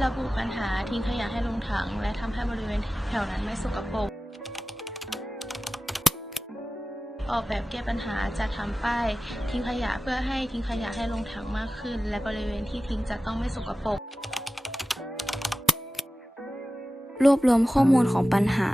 ระบุปัญหาทิ้งขยะให้ลงถัง และทำให้บริเวณแถวนั้นไม่สกปรก ออกแบบแก้ปัญหาจะทำป้าย ทิ้งขยะเพื่อให้ทิ้งขยะให้ลงถังมากขึ้น และบริเวณที่ทิ้งจะต้องไม่สกปรกรวบรวมข้อมูลของปัญหา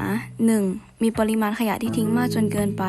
1. มีปริมาณขยะที่ทิ้งมากจนเกินไป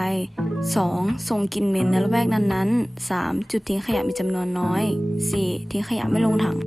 2. ส่งกลิ่นเหม็นในละแวกนั้นๆ 3. จุดทิ้งขยะมีจำนวนน้อย 4. ทิ้งขยะไม่ลงถัง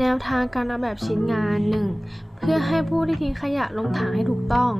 แนวทางการออกแบบชิ้นงาน 1. เพื่อให้ผู้ที่ทิ้งขยะลงถังให้ถูกต้อง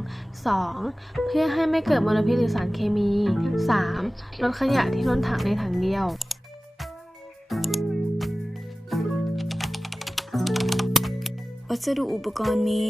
2. เพื่อให้ไม่เกิดมลพิษหรือสารเคมี 3. ลดขยะที่ล้นถังในถังเดียววัสดุอุปกรณ์มี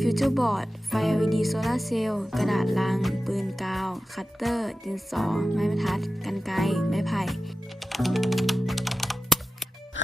ฟิวเจอร์บอร์ด ไฟ LED โซลาเซลล์ กระดาษลัง ปืนกาว คัตเตอร์ ดินสอ ไม้บรรทัด กันไก ไม้ไผ่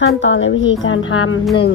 ขั้นตอนและวิธีการทำหนึ่ง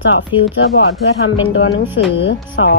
เจาะฟิวเจอร์บอร์ดเพื่อทำเป็นตัวหนังสือ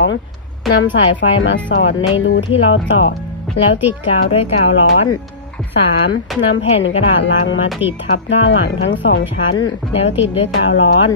2. นำสายไฟมาสอดในรูที่เราเจาะ แล้วติดกาวด้วยกาวร้อน 3. นำแผ่นกระดาษลังมาติดทับด้านหลังทั้งสองชั้น แล้วติดด้วยกาวร้อน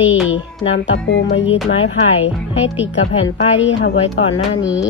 4. นำตะปูมายึดไม้ไผ่ ให้ติดกับแผ่นป้ายที่ทำไว้ก่อนหน้านี้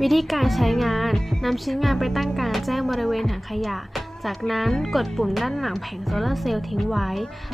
วิธีการใช้งาน นำชิ้นงานไปตั้งกลารแจ้งบริเวณถังขยะ จากนั้นกดปุ่มด้านหลังแผงโซลาร์เซลล์ทิ้งไว้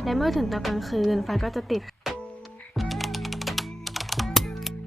และเมื่อถึงตอนกลางคืนไฟก็จะติด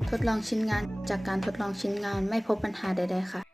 ทดลองชิ้นงานจากการทดลองชิ้นงานไม่พบปัญหาใด ๆ ค่ะ